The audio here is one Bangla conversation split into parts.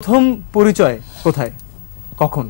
প্রথম পরিচয় কোথায়? কখন?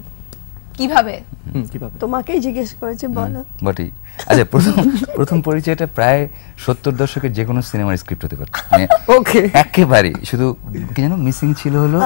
কীভাবে? হুম, কীভাবে? তোমাকেই জিজ্ঞেস করেছে বলো। বটেই আচ্ছা প্রথম প্রথম পরিচয়টা প্রায় সত্তর দশকের যে কোনো সিনেমার স্ক্রিপ্ট হতে পারত। মানে ওকে একেবারে শুধু কি জানো মিসিং ছিল হলো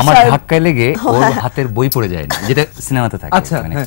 আমার ধাক্কায় লেগে ওর হাতের বই পড়ে যায়নি যেটা সিনেমাতে থাকে আচ্ছা, মানে, হ্যাঁ।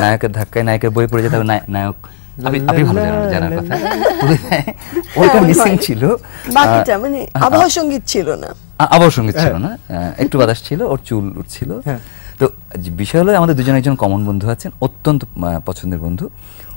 নায়কের ধাক্কায় নায়কের বই পড়ে যায় নায়- নায়ক আপনি আপনি ভালো জানার কথা। ওইটা হ্যাঁ, মিসিং ছিল। বাকিটা মানে আবহাওয়া সংগীত ছিল না। আ- আবার সংগীত ছিল না। একটু বাতাস ছিল ওর চুল উঠছিল। হ্যাঁ। তো বিষয় হলো আমাদের দুজন একজন কমন বন্ধু আছেন অত্যন্ত পছন্দের বন্ধু।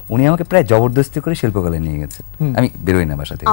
উনি আমাকে প্রায় জবরদস্তি করে শিল্পকলায় নিয়ে গেছেন। আমি বেরোই না বাসা থেকে।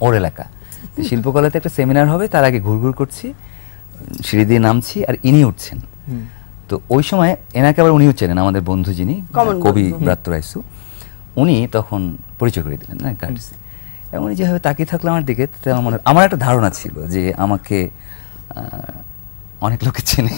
ওর এলাকা। শিল্পকলাতে একটা সেমিনার হবে তার আগে ঘুরঘুর করছি সিঁড়ি দিয়ে নামছি আর ইনি উঠছেন। তো ওই সময় এনাকে আবার উনিও চেনেন আমাদের বন্ধু যিনি কবি। ব্রাত্য রাইসু। উনি তখন পরিচয় করে দিলেন না কার্টিসি এবং উনি যেভাবে তাকিয়ে থাকল আমার দিকে আমার মনে আমার একটা ধারণা ছিল যে আমাকে অনেক লোকে চেনে।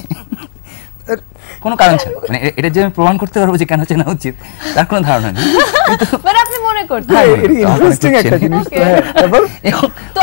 কোনো কারণ ছিল মানে এটা যে আমি প্রমাণ করতে পারব যে কেন চেনা উচিত তার কোনো ধারণা নেই। মানে আপনি মনে করতেন।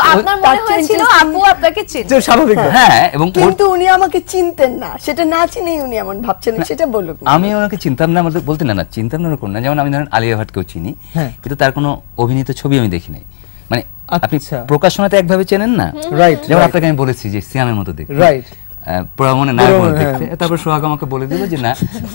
হ্যাঁ. হ্যাঁ, তারপর এবং তো আপনার তার মনে হয়েছিল আপু আপনাকে চেনে? স্বাভাবিক হ্যাঁ এবং কিন্তু উনি আমাকে চিনতেন না। সেটা না চিনেই উনি এমন ভাবছেন সেটা বলুক আমি ওনাকে চিনতাম না বলতে না না চিনতাম না না। যেমন আমি ধরেন আলিয়া ভাটকেও চিনি হ্যাঁ। কিন্তু তার কোনো অভিনীত ছবি আমি দেখি নাই। মানে আপনি আচ্ছা। প্রকাশনাতে একভাবে চেনেন না? রাইট যেমন আপনাকে আমি বলেছি যে সিয়ামের মতো দেখতে। Right. আহ, পোড়ামনে নায়ক দেখতে। তারপর সোহাগ আমাকে বলে দিল যে না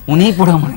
উনিই পোড়ামনে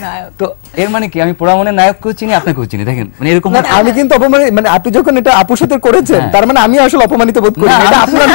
নায়ক। তো এর মানে কি? আমি পোড়ামনে নায়ককেও চিনি আপনাকেও চিনি। দেখেন মানে এরকম আমি কিন্তু অপমানিত মানে আপনি যখন এটা আপুর সাথে করেছেন হ্যাঁ। তার মানে আমি আসলে অপমানিত বোধ করি না, না, এটা আপনার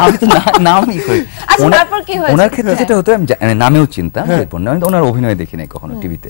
আমি তো নামই করি। আচ্ছা, ওনার- ক্ষেত্রে যেটা হতো আমি মানে নামেও চিনতাম হ্যাঁ। না, আমি তো ওনার অভিনয় দেখি নাই কখনো টিভিতে।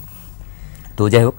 তো যাই হোক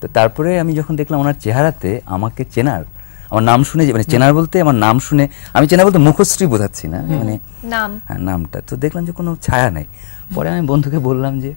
তো তারপরে আমি যখন দেখলাম ওনার চেহারাতে আমাকে চেনার আমার নাম শুনে মানে চেনার বলতে আমার নাম শুনে আমি চেনা বলতে মুখশ্রী বোঝাচ্ছি না মানে নাম। হ্যাঁ, নামটা। তো দেখলাম যে কোনো ছায়া নাই। পরে আমি বন্ধুকে বললাম যে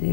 যে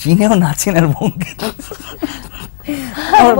চিনেও না চেনার ভঙ্গি।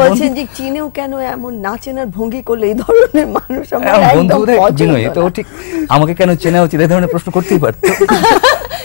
বলছেন যে চিনেও কেন এমন না চেনার ভঙ্গি করলে এই ধরনের মানুষ আমার একদম পছন্দ তো ও ঠিক আমাকে কেন চেনা উচিত? এই ধরনের প্রশ্ন করতেই পারতো।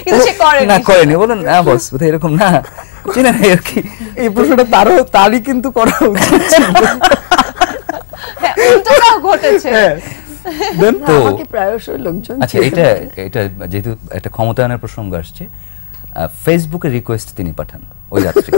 কিন্তু সে করেনি। না করেনি। বলুন না বস বোধহয় এরকম না। চেনা নেই আর কি। এই প্রশ্নটা তারও তারই কিন্তু করা উচিত হ্যাঁ, উল্টোটাও ঘটেছে। হ্যাঁ। তো প্রায়শই লোকজন আচ্ছা এটা এটা যেহেতু একটা ক্ষমতায়নের প্রসঙ্গ আসছে ফেসবুকে রিকোয়েস্ট তিনি পাঠান ওই রাত্রে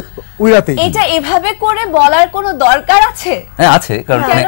ওই রাতেই এটা এভাবে করে বলার কোনো দরকার আছে? হ্যাঁ আছে কারণ কেন?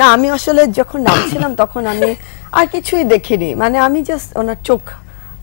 না আমি আসলে যখন নামছিলাম তখন আমি আর কিছুই দেখিনি। মানে আমি জাস্ট ওনার চোখ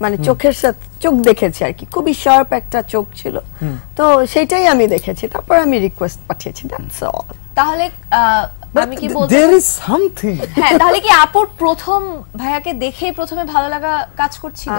মানে চোখের সাথে চোখ দেখেছি আর কি। খুবই শার্প একটা চোখ ছিল। তো সেটাই আমি দেখেছি। তারপর আমি রিকোয়েস্ট পাঠিয়েছি দ্যাটস অল তাহলে আহ, আমি কি বলতে দেয়ার ইজ সামথিং হ্যাঁ তাহলে কি আপুর প্রথম ভাইয়াকে দেখেই প্রথমে ভালো লাগা কাজ করছিল?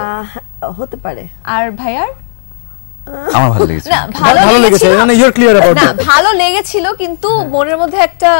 হতে পারে। আর ভাইয়ার? আমার ভালো লেগেছে। না ভালো ভালো লেগেছে, মানে you're clear about না ভালো লেগেছিল কিন্তু মনের মধ্যে একটা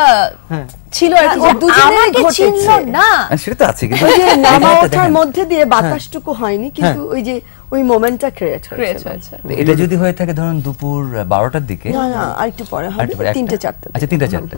হ্যাঁ। ছিল আর কি। না। সেটা তো আছে কিন্তু ওই যে নামা ওঠার মধ্যে দিয়ে বাতাসটুকু হয়নি কিন্তু ওই যে ওই মোমেন্টটা ক্রিয়েট হয়েছে। এটা যদি হয়ে থাকে ধরুন দুপুর বারোটার দিকে। না না আরেকটু পরে হবে। আরেকটু পরে একটা- তিনটে চারটে আচ্ছা তিনটা চারটে।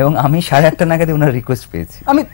এবং আমি সাড়ে আটটা নাগাদে ওনার রিকোয়েস্ট পেয়েছি। আমি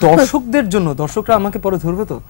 দর্শকদের জন্য দর্শকরা আমাকে পরে ধরবে তো?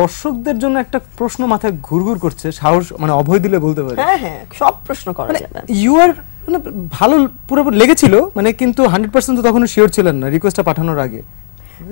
দর্শকদের জন্য একটা প্রশ্ন মাথায় ঘুরঘুর করছে সাহস মানে অভয় দিলে বলতে পারি। হ্যাঁ হ্যাঁ সব প্রশ্ন করা মানে যাবে। ইউ আর মানে ভালো পুরোপুরি লেগেছিল মানে কিন্তু হান্ড্রেড পার্সেন্ট তো তখনও শিওর ছিলেন না রিকোয়েস্টটা পাঠানোর আগে।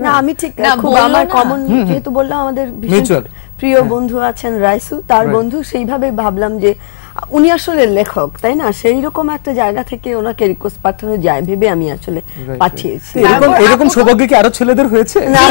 না আমি ঠিক খুব আমার কমন যেহেতু বললাম আমাদের ভীষণ প্রিয় বন্ধু আছেন রাইসু তার বন্ধু সেইভাবে ভাবলাম যে উনি আসলে লেখক তাই না? সেই রকম একটা জায়গা থেকে ওনাকে রিকোয়েস্ট পাঠানো যায় ভেবে আমি আসলে পাঠিয়েছি। এরকম এরকম সৌভাগ্য কি আরও ছেলেদের হয়েছে? না,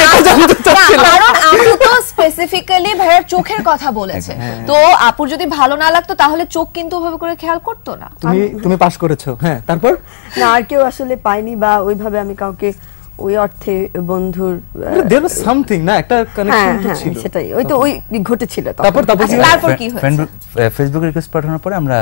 আমি এটা জানতে চাচ্ছিলাম কারণ আপু তো স্পেসিফিক্যালি ভাইয়ার চোখের কথা বলেছে। তো আপুর যদি ভালো না লাগতো তাহলে চোখ কিন্তু ওভাবে করে খেয়াল করতো না। তুমি তুমি পাস করেছ। হ্যাঁ তারপর? না আর কেউ আসলে পাইনি বা ওইভাবে আমি কাউকে ওই অর্থে বন্ধুর আহ, দেয়ার ওয়াজ না? একটা হ্যাঁ কানেকশন তো হ্যাঁ ছিল। সেটাই। ওই তো ওই ঘটেছিল তারপর তারপর আচ্ছা, তারপর কি হয়েছে? ফেসবুকে রিকোয়েস্ট পাঠানোর পরে আমরা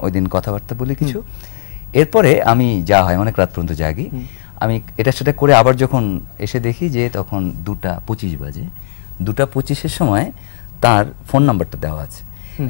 ওই দিন কথাবার্তা বলি কিছু। এরপরে আমি যা হয় অনেক রাত পর্যন্ত জাগি। আমি এটা সেটা করে আবার যখন এসে দেখি যে তখন দুটা পঁচিশ বাজে দুটা পঁচিশের সময় তার ফোন নাম্বারটা দেওয়া আছে।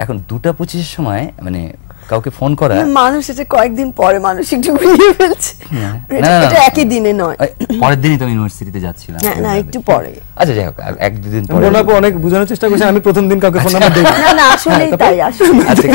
এখন দুটা পঁচিশের সময় মানে কাউকে ফোন করা। মানুষ এটা কয়েকদিন পরে মানুষ একটু ঘুরিয়ে ফেলছে। না, এটা না, না, এটা একই দিনে নয়। পরের দিনই তো আমি ইউনিভার্সিটিতে যাচ্ছিলাম। না, না, একটু পরে। আচ্ছা যাই হোক এক দুদিন পরে। আপু অনেক বোঝানোর চেষ্টা করছেন আমি প্রথম দিন কাউকে ফোন নাম্বার দিই না। না না আসলেই তাই আসলে আচ্ছা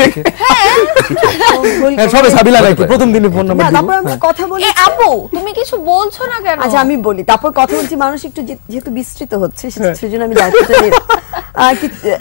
হ্যাঁ, সবে সাবিলা রাখি প্রথম দিনই ফোন নাম্বার দিব তারপর আমরা কথা বলি। আপু তুমি কিছু বলছো না কেন? আচ্ছা আমি বলি। তারপর কথা বলছি মানুষ একটু যেহেতু বিস্তৃত হচ্ছে হ্যাঁ। সেজন্য আমি দায়িত্বটা কি-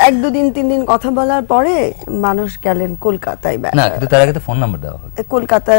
এক দুদিন তিন দিন কথা বলার পরে মানুষ গেলেন কলকাতায় বে- না কিন্তু তার আগে তো ফোন নাম্বার দেওয়া হলো। কলকাতা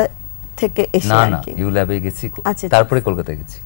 থেকে এসে না না ইউ ল্যাবে গেছি আচ্ছা, তারপরে কলকাতায় গেছি।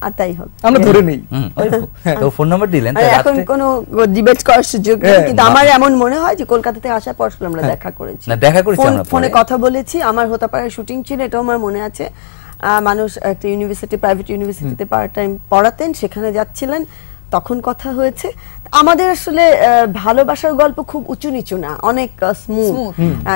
আর তাই হবে আমরা ধরে নেই। ওই তো। ফোন নাম্বার দিলেন তাই এখন কোনো ডিবেট করার সুযোগ নেই হ্যাঁ, কিন্তু আমার এমন মনে হয় যে কলকাতা থেকে আসার পর আমরা দেখা করেছি। না, দেখা করেছি আমরা ফোনে কথা বলেছি আমার হতাপাড়ায় শুটিং ছিল এটাও আমার মনে আছে। আহ, মানুষ একটা ইউনিভার্সিটি প্রাইভেট ইউনিভার্সিটিতে পার্ট টাইম পড়াতেন সেখানে যাচ্ছিলেন। তখন কথা হয়েছে। আমাদের আসলে আহ, ভালোবাসার গল্প খুব উঁচু নিচু না অনেক স্মুথ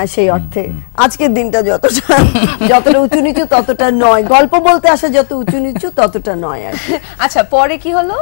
সেই অর্থে। আজকের দিনটা যতটা যতটা উঁচু নিচু ততটা নয়। গল্প বলতে আসা যত উঁচু নিচু ততটা নয় আর কি। আচ্ছা পরে কি হলো?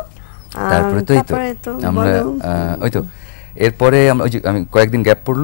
তারপরে তো এই তো তারপরে তো আমরা ওই তো। এরপরে আমরা ওই যে আমি কয়েকদিন গ্যাপ পড়ল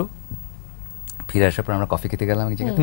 ফিরে আসার পর আমরা কফি খেতে গেলাম এক জায়গায়।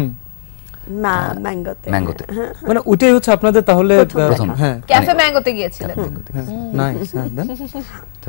মা ম্যাঙ্গোতে। ম্যাঙ্গোতে। মানে ওটাই হচ্ছে আপনাদের তাহলে প্রথম হ্যাঁ। ক্যাফে ম্যাঙ্গোতে গিয়েছিলেন। নাইস হ্যাঁ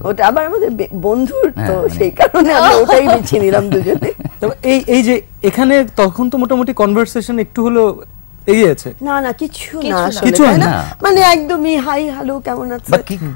ওটা আবার আমাদের বন্ধুর তো হ্যাঁ, মানে- সেই কারণে আমরা ওটাই বেছে নিলাম দুজনে। তো এই এই যে এখানে তখন তো মোটামুটি কনভারসেশন একটু হলো এগিয়েছে না না কিছু না কিছু না। আসলে, কিছু তাই হয় না না। মানে একদমই হাই হ্যালো কেমন আছে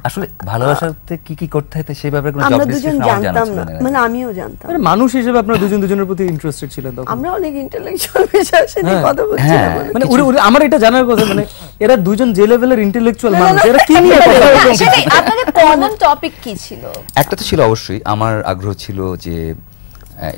আসলে ভালোবাসাতে কি কি করতে হয় সেই ব্যাপারে কোনো আমরা দুজন আমার জানতাম না না মানে আমিও জানতাম মানে মানুষ হিসেবে আপনারা দুজন দুজনের প্রতি ইন্টারেস্টেড ছিলেন তখন আমরা অনেক ইন্টেলেকচুয়াল বিষয় আসে হ্যাঁ, কথা বলছিলাম হ্যাঁ। মানে ওরে- ওরে- আমার এটা জানার কথা মানে এরা দুজন যে লেভেলের ইন্টেলেকচুয়াল মানুষ এরা কি নিয়ে কথা বলছে? হ্যাঁ, আপনাদের কমন টপিক কি ছিল একটা তো ছিল অবশ্যই আমার আগ্রহ ছিল যে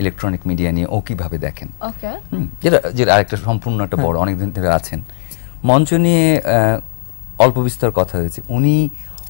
ইলেকট্রনিক মিডিয়া নিয়ে ও কীভাবে দেখেন? যেটা যেটা আরেকটা সম্পূর্ণ একটা বড় অনেকদিন ধরে আছেন। মঞ্চ নিয়ে অল্প বিস্তর কথা হয়েছে। উনি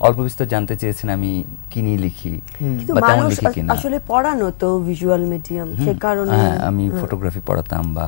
অল্প বিস্তর জানতে চেয়েছেন আমি কি নিয়ে লিখি কিন্তু বা তেমন লিখি কিনা। আসলে পড়ানো তো ভিজুয়াল মিডিয়াম সে কারণে হ্যাঁ আমি ফটোগ্রাফি পড়াতাম বা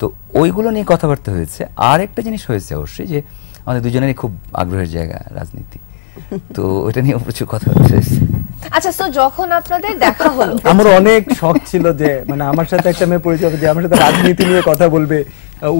তো ওইগুলো নিয়ে কথাবার্তা হয়েছে। আর একটা জিনিস হয়েছে অবশ্যই যে আমাদের দুজনেরই খুব আগ্রহের জায়গা রাজনীতি। তো ওইটা নিয়ে প্রচুর কথাবার্তা হয়েছে। আচ্ছা তো যখন আপনাদের দেখা হলো আমার অনেক শখ ছিল যে মানে আমার সাথে একটা মেয়ে পরিচয় হবে যে আমার সাথে রাজনীতি নিয়ে কথা বলবে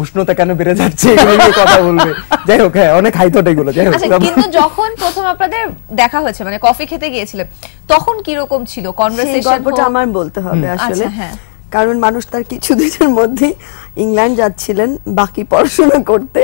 উষ্ণতা কেন বেড়ে যাচ্ছে এগুলো নিয়ে কথা বলবে। যাই হোক হ্যাঁ অনেক হাইথট এগুলো যাই হোক। আচ্ছা কিন্তু যখন প্রথম আপনাদের দেখা হয়েছে মানে কফি খেতে গিয়েছিলেন তখন কি রকম ছিল কনভারসেশন গল্পটা আমার বলতে হবে আসলে। আচ্ছা, হ্যাঁ। কারণ মানুষ তার কিছু দিনের মধ্যে ইংল্যান্ড যাচ্ছিলেন বাকি পড়াশোনা করতে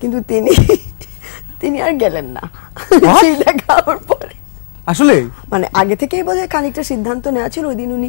কিন্তু তিনি তিনি আর গেলেন না। সেই দেখা হওয়ার পরে। আসলে? মানে আগে থেকেই বোধহয় খানিকটা সিদ্ধান্ত নেওয়া ছিল ওই দিন উনি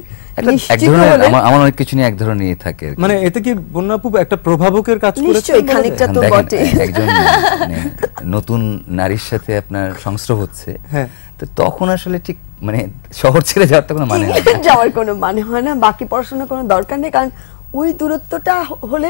আমার অনেক কিছু নিয়ে এক ধরনের ইয়ে থাকে মানে এতে কি বন্যাপু একটা প্রভাবকের কাজ করেছে নিশ্চয়ই খানিকটা তো বটে। একজন মানে নতুন নারীর সাথে আপনার সংস্রব হচ্ছে হ্যাঁ। তো তখন আসলে ঠিক মানে শহর ছেড়ে যাওয়ার তো কোনো মানে হয় না। যাওয়ার কোনো মানে হয় না বাকি পড়াশোনার কোনো দরকার নেই কারণ ওই দূরত্বটা হলে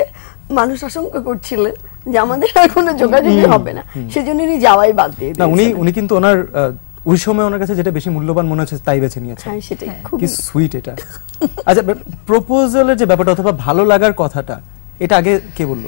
মানুষ আশঙ্কা করছিলেন যে আমাদের আর কোনো যোগাযোগই হবে না। সেজন্য উনি যাওয়াই বাদ দিয়ে না উনি উনি কিন্তু ওনার আহ, ওই সময় ওনার কাছে যেটা বেশি মূল্যবান মনে হচ্ছে তাই বেছে নিয়েছে। হ্যাঁ সেটাই। খুব কি সুইট এটা। আচ্ছা প্রপোজালের যে ব্যাপারটা অথবা ভালো লাগার কথাটা এটা আগে কে বলল?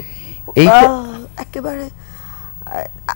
এইটা একেবারে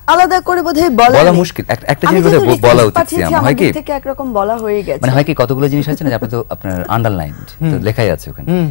আলাদা করে বোধহয় বলা বলা মুশকিল। একটা- জিনিস বোধহয় বলা উচিত সিয়াম, হয় কি? থেকে একরকম বলা হয়ে গেছে। মানে হয় কি কতগুলো জিনিস আছে না আপনি তো আপনার আন্ডারলাইন তো লেখাই আছে ওখানে।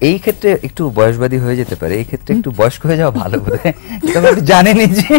এই ক্ষেত্রে একটু বয়সবাদী হয়ে যেতে পারে এই ক্ষেত্রে একটু বয়স্ক হয়ে যাওয়া ভালো বোধ হয় জানেনই যে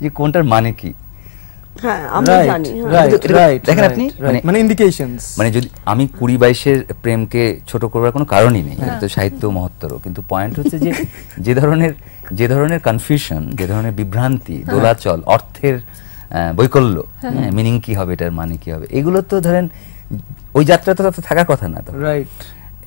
যে কোনটার মানে কি। হ্যাঁ আমরা জানি হ্যাঁ। রাইট এটা- রাইট দেখেন আপনি, মানে- মানে ইন্ডিকেশনস মানে যদি আমি কুড়ি বাইশের প্রেমকে ছোট করবার কোনো কারণই নেই তো সাহিত্য মহত্তর। কিন্তু পয়েন্ট হচ্ছে যে যে ধরনের যে ধরনের কনফিউশন যে ধরনের বিভ্রান্তি দোলাচল অর্থের বৈকল্য মিনিং কি হবে এটার মানে কি হবে? এগুলো তো ধরেন ওই যাত্রা তো তো থাকার কথা না তো। রাইট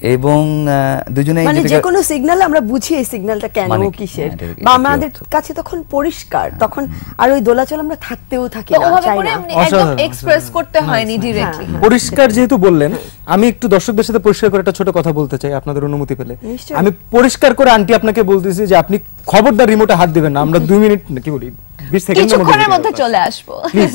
এবং আহ, দুজনেই মানে যে কোনো সিগন্যাল আমরা বুঝি এই সিগন্যালটা কেন মানে? কিসের? হ্যাঁ, বা আমাদের কাছে তখন পরিষ্কার তখন আর ওই দোলাচল আমরা থাকতেও থাকি না ওভাবে না। একদম এক্সপ্রেস করতে হয়নি ডিরেক্টলি পরিষ্কার যেহেতু বললেন আমি একটু দর্শকদের সাথে পরিষ্কার করে একটা ছোট কথা বলতে চাই আপনাদের অনুমতি পেলে। আমি পরিষ্কার করে আন্টি আপনাকে বলতেছি যে আপনি খবরদার রিমোটে হাত দিবেন না আমরা দুই মিনিট না, কি বলি? বিশ সেকেন্ডের মধ্যে চলে আসব। প্লিজ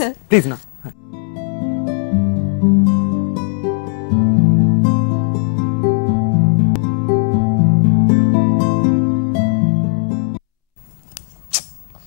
প্লিজ না।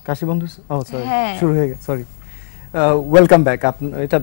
কাশি বন্ধু? ও সরি হ্যাঁ। শুরু হয়ে গেছে সরি ওয়েলকাম ব্যাক এটা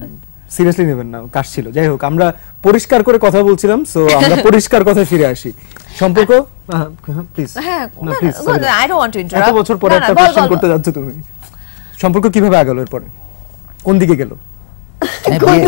সিরিয়াসলি নেবেন না কাজ ছিল। যাই হোক আমরা পরিষ্কার করে কথা বলছিলাম সো আমরা পরিষ্কার কথায় ফিরে আসি। সম্পর্ক? প্লিজ হ্যাঁ না please I don't want to এত ইন্টারাপ্ট বছর পরে একটা কোশ্চেন করতে যাচ্ছ তুমি। সম্পর্ক কীভাবে আগালো এরপরে? কোন দিকে গেল? হ্যাঁ।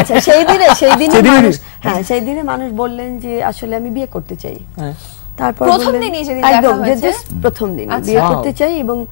আচ্ছা সেই দিনে সেই দিনে মানুষ হ্যাঁ সেই দিনে মানুষ বললেন যে আসলে আমি বিয়ে করতে চাই। হ্যাঁ। তারপর প্রথম দিনই সেদিন একদম just প্রথম দিন আচ্ছা। বিয়ে করতে চাই এবং আহ,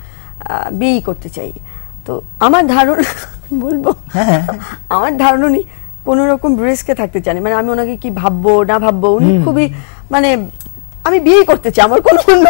বিয়েই করতে চাই। তো আমার ধারণা বলব আমার ধারণা নেই কোন রকম রিস্কে থাকতে চাই মানে আমি ওনাকে কি ভাববো না ভাববো উনি খুবই মানে আমি বিয়ে করতে চাই আমার কোনো অন্য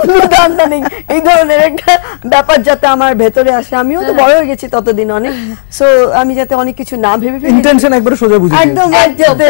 অন্য ধান্দা নেই। এই ধরনের একটা ব্যাপার যাতে আমার ভেতরে আসে। আমিও তো বড় হয়ে গেছি ততদিন অনেক। সো আমি যাতে অনেক কিছু না ভেবে ফেলি। ইন্টেনশন একবারে সোজা বুঝে একদম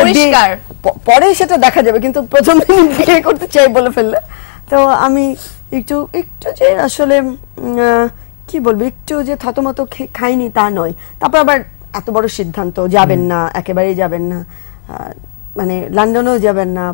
পরিষ্কার। পরে সেটা দেখা যাবে কিন্তু প্রথম দিন বিয়ে করতে চাই বলে ফেললে। তো আমি একটু একটু যে আসলে আহ, কি বলব একটু যে থতমত খাইনি তা নয়। তারপর আবার এত বড় সিদ্ধান্ত যাবেন না একেবারেই যাবেন না। মানে লন্ডনেও যাবেন না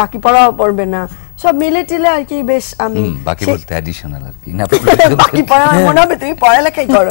বাকি পড়াও পড়বেন না। সব মিলে টিলে আর কি বেশ আমি বাকি বলতে অ্যাডিশনাল আর কি না বাকি পড়া আমার মনে হবে তুমি পড়ালেখাই করো।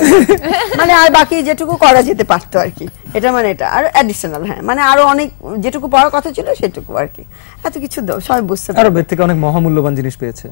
মানে আর বাকি যেটুকু করা যেতে পারতো আর কি এটা মানে এটা। আর অ্যাডিশনাল হ্যাঁ মানে আরও অনেক যেটুকু পড়ার কথা ছিল সেটুকু আর কি। এত কিছু দাও সবাই বুঝতে পারো এর থেকে অনেক মহামূল্যবান জিনিস পেয়েছে।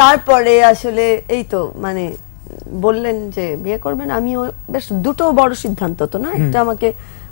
তারপরে আসলে এই তো মানে বললেন যে বিয়ে করবেন আমিও বেশ দুটো বড় সিদ্ধান্ত তো না একটা আমাকে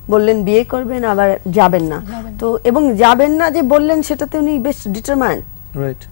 বললেন বিয়ে করবেন আবার যাবেন না। তো এবং যাবেন না যে বললেন সেটাতে উনি বেশ ডিটারমাইন্ড রাইট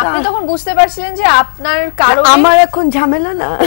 আপনি তখন বুঝতে পারছিলেন যে আপনার কারণে আমার এখন ঝামেলা না।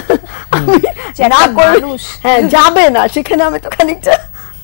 না মানুষ। হ্যাঁ যাবে না সেখানে আমি তো খানিকটা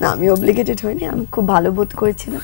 না আমি অব্লিগেটেড হইনি আমি খুব ভালো বোধ করেছিলাম।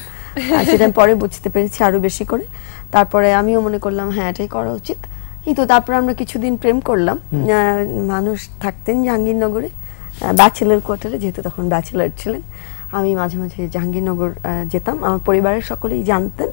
আর সেটা পরে বুঝতে পেরেছি আরও বেশি করে। তারপরে আমিও মনে করলাম হ্যাঁ এটাই করা উচিত। কিন্তু তারপরে আমরা কিছুদিন প্রেম করলাম। আহ, মানুষ থাকতেন জাহাঙ্গীরনগরে। ব্যাচেলার কোয়ার্টারে যেহেতু তখন ব্যাচেলার ছিলেন আমি মাঝে মাঝে জাহাঙ্গীরনগর যেতাম। আমার পরিবারের সকলেই জানতেন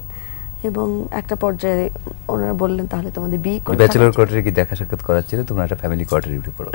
এবং একটা পর্যায়ে ওনারা বললেন তাহলে তোমাদের বিয়ে করে ব্যাচেলর কোয়ার্টারে কি দেখা সাক্ষাৎ করার ছিল? তোমরা একটা ফ্যামিলি কোয়ার্টারে উঠে পড়ো।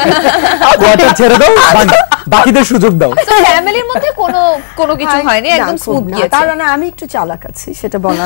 কোয়ার্টার ছেড়ে দাও বাকি- বাকিদের সুযোগ দাও। তো ফ্যামিলির মধ্যে কোনো কোনো কিছু হ্যাঁ, হয়নি না, একদম স্মুথ না। গিয়েছে তার মানে আমি একটু চালাক আছি সেটা বলা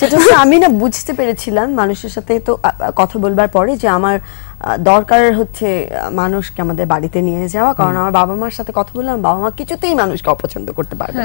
সেটা হচ্ছে আমি না বুঝতে পেরেছিলাম মানুষের সাথে তো কথা বলবার পরে যে আমার দরকার হচ্ছে মানুষকে আমাদের বাড়িতে নিয়ে যাওয়া। কারণ আমার বাবা মার সাথে কথা বললাম বাবা মা কিছুতেই মানুষকে অপছন্দ করতে পারবে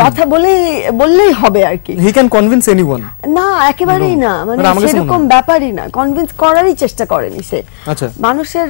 কথা বলে বললেই হবে আর কি। হি ক্যান কনভিন্স এনিওয়ান না একেবারেই না। মানে সেরকম ব্যাপারই না। কনভিন্স করারই চেষ্টা করেনি সে। আচ্ছা। মানুষের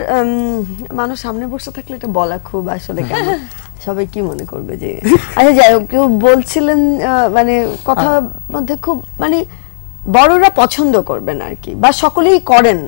মানুষ সামনে বসে থাকলে এটা বলা খুব আসলে কেমন। সবাই কি মনে করবে যে আচ্ছা যাই হোক কেউ বলছিলেন মানে কথা মধ্যে খুব মানে বড়রা পছন্দ করবেন আর কি। বা সকলেই করেন।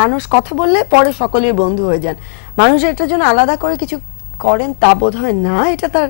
মানুষ কথা বললে পরে সকলেই বন্ধু হয়ে যান। মানুষ এটার জন্য আলাদা করে কিছু করেন তা বোধ হয় না এটা তার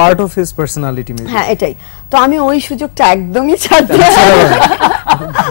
part of his personality maybe হ্যাঁ এটাই। তো আমি ওই সুযোগটা একদমই ছাড়তে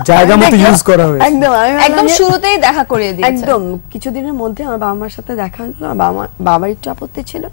জায়গা মতো ইউজ করা হয়েছে। একদম একদম শুরুতেই দেখা করিয়ে দিয়েছে। একদম কিছুদিনের মধ্যে আমার বাবা মার সাথে দেখা হলো বাবা বাবার একটু আপত্তি ছিল।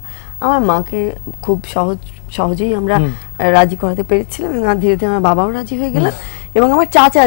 আমার মাকে খুব সহজ সহজেই আমরা রাজি করাতে পেরেছিলাম এবং ধীরে ধীরে আমার বাবাও রাজি হয়ে গেলাম এবং আমার চাচা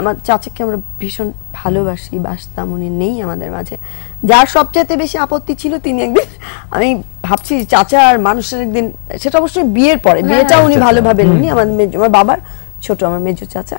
আমার চাচাকে আমরা ভীষণ ভালোবাসি বাসতাম উনি নেই আমাদের মাঝে। যার সবচেয়ে বেশি আপত্তি ছিল তিনি একদিন আমি ভাবছি চাচা আর মানুষের একদিন সেটা অবশ্যই বিয়ের পরে বিয়েটা উনি ভালোভাবে নেননি আমার মেজ- আমার বাবার ছোট আমার মেজো চাচা।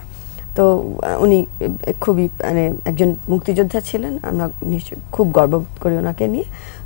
তো উনি খুবই মানে একজন মুক্তিযোদ্ধা ছিলেন আমরা নিশ্চয়ই খুব গর্ব করি ওনাকে নিয়ে।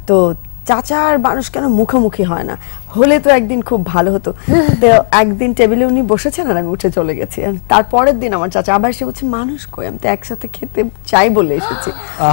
তো চাচা আর মানুষ কেন মুখোমুখি হয় না? হলে তো একদিন খুব ভালো হতো। তো একদিন টেবিলে উনি বসেছেন আর আমি উঠে চলে গেছি। তারপরের দিন আমার চাচা আবার সে বলছে মানুষ কই? আমি তো একসাথে খেতে চাই বলে এসেছি।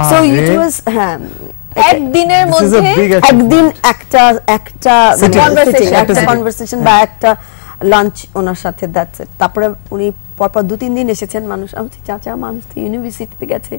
সো ইট ওয়াজ হ্যাঁ একদিনের মধ্যে একদিন একটা একটা একটা একটা কনভারসেশন বা একটা লাঞ্চ ওনার সাথে দ্যাটস ইট তারপরে উনি পরপর দু তিন দিন এসেছেন মানুষ। আমি বলছি, চাচা মানুষ তো ইউনিভার্সিটিতে গেছে।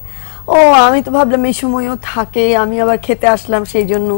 ও আমি তো ভাবলাম এই সময়ও থাকে আমি আবার খেতে আসলাম সেই জন্য।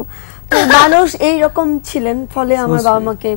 তো মানুষ এই রকম ছিলেন ফলে আমার বাবা. মাকে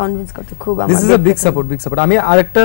কনভিন্স করতে খুব this is a big support big support আমি আরেকটা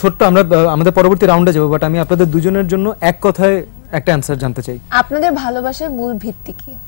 ছোট্ট আমরা আমাদের পরবর্তী রাউন্ডে যাব বাট আমি আপনাদের দুজনের জন্য এক কথায় একটা অ্যান্সার জানতে চাই। আপনাদের ভালোবাসার মূল ভিত্তি কি আগে না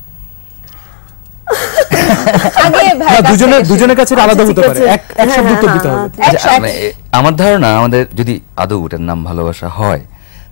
ভাইয়ের কাছ দুজনের দুজনের কাছে আলাদা হতে পারে। এক এক শব্দ উত্তর দিতে হবে। হ্যাঁ, এক- এ, আমার ধারণা আমাদের যদি আদৌ ওটার নাম ভালোবাসা হয়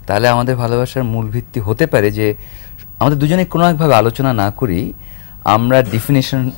তাহলে আমাদের ভালোবাসার মূল ভিত্তি হতে পারে যে আমাদের দুজনে কোনো একভাবে আলোচনা না করি আমরা ডিফিনেশন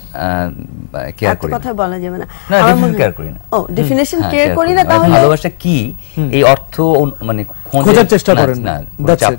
কেয়ার করি কথা বলা যাবে না। না আমার ডিফিনেশন কেয়ার করি না। ও ডেফিনেশন হ্যাঁ, কেয়ার করি করি না। তাহলে ভালোবাসা কি? এই অর্থ মানে খোঁজে- খোঁজার চেষ্টা করেন না.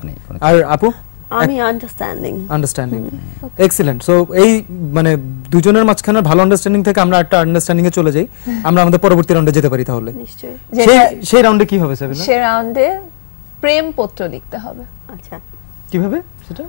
নেই কোনো আর আপু? আমি আন্ডারস্ট্যান্ডিং আন্ডারস্ট্যান্ডিং এক্সিলেন্ট সো এই মানে দুজনের মাঝখানে ভালো আন্ডারস্ট্যান্ডিং থেকে আমরা একটা আন্ডারস্ট্যান্ডিং এ চলে যাই। আমরা আমাদের পরবর্তী রাউন্ডে যেতে পারি তাহলে। নিশ্চয়ই। সেই রাউন্ডে কি হবে সাবিনা সে রাউন্ডে প্রেম পত্র লিখতে হবে। আচ্ছা। কীভাবে সেটা?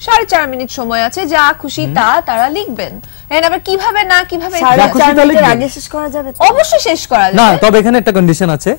সাড়ে চার মিনিট সময় আছে যা খুশি তা তারা লিখবেন। এন্ড আবার কীভাবে না কীভাবে সাড়ে চার মিনিটের আগে শেষ করা যাবে অবশ্যই শেষ করা না তবে এখানে একটা কন্ডিশন আছে।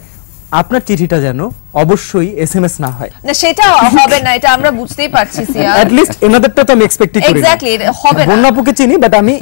আপনার চিঠিটা যেন অবশ্যই এসএমএস না হয়। না সেটা হবে না এটা আমরা বুঝতেই পারছি সিয়া অ্যাট লিস্ট এনাদেরটা তো আমি এক্সপেক্টই করি এক্স্যাক্টলি হবে না। বন্যাপুকে চিনি বাট আমি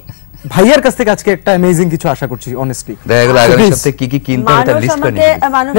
ভাইয়ার কাছ থেকে আজকে একটা অ্যামেজিং কিছু আশা করছি অনেস্টলি দেখা গেল আগামী সপ্তাহে কি কি কিনতে হবে তার লিস্ট করে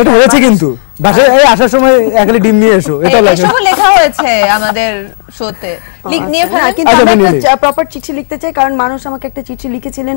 এটা হয়েছে কিন্তু। বাসায় এই আসার সময় একালে ডিম নিয়ে এসো এটা লাগে। এসব লেখা হয়েছে আমাদের শোতে। লিখ নিয়ে আচ্ছা, না, ফেলেন কিন্তু আচ্ছা, আমি একটা প্রপার চিঠি লিখতে চাই কারণ মানুষ আমাকে একটা চিঠি লিখেছিলেন।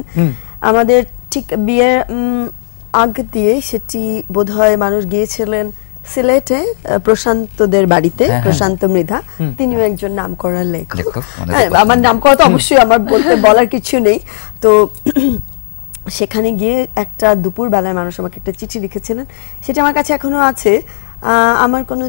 আমাদের ঠিক বিয়ের উম, আগ দিয়ে সেটি বোধহয় মানুষ গিয়েছিলেন সিলেটে প্রশান্তদের বাড়িতে হ্যাঁ, হ্যাঁ। প্রশান্ত মৃধা। তিনিও একজন নাম করা লেখক। লেখক, মানে হ্যাঁ, পছন্দ। আমার নাম করা তো অবশ্যই আমার বলতে বলার কিছু নেই। তো সেখানে গিয়ে একটা দুপুর বেলায় মানুষ আমাকে একটা চিঠি লিখেছিলেন। সেটা আমার কাছে এখনও আছে। আহ, আমার কোনো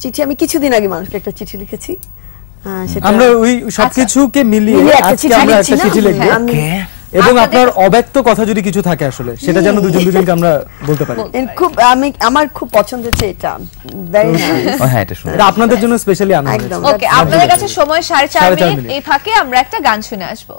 চিঠি আমি কিছুদিন আগে মানুষকে একটা চিঠি লিখেছি। আমরা ওই সবকিছুকে মিলিয়ে আজকে আমরা একটা চিঠি লিখব। এবং আপনার অব্যক্ত কথা যদি কিছু থাকে আসলে সেটা যেন দুজন দুজনকে আমরা বলতে পারি। খুব আমি আমার খুব পছন্দ হচ্ছে এটা। ভেরি নাইস হ্যাঁ এটা শুনুন আপনাদের জন্য স্পেশালি আনা হয়েছে। ওকে আপনাদের কাছে সময় সাড়ে চার সাড়ে চার মিনিট। মিনিট। এই ফাঁকে আমরা একটা গান শুনে আসব।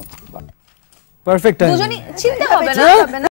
পারফেক্ট দুজনই চিন্তা হবে না।